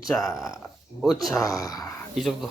자, 오차. 이 정도.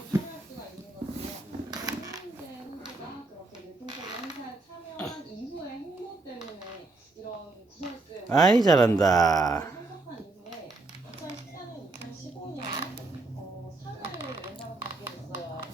아이, 잘한다.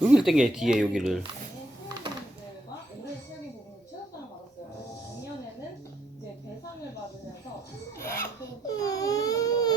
6일 땡겨, 뒤에 여기를.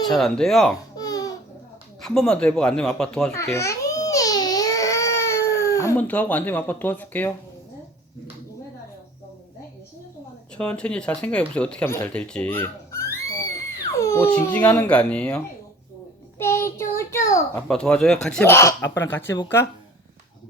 잘 안 돼요? 한 번만 더 해보고 안 되면 아빠 도와줄게요. 한 번 더 하고 안 되면 아빠 도와줄게요. 천천히 잘 생각해 보세요. 어떻게 하면 잘 될지. 뭐 징징하는 거 아니에요? 빼줘줘. 아빠 도와줘요. 같이 해볼까? 아빠랑 같이 해볼까?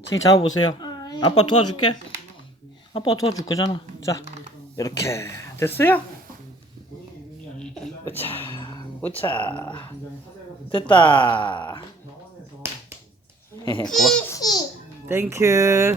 챙 잡아 보세요. 아빠 도와줄게. 아빠 도와줄 거잖아. 자, 이렇게 됐어요? 오차, 오차, 됐다. 시시. 땡큐.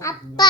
아빠.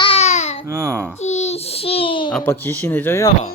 어. 시시. 아빠 귀신 해줘요.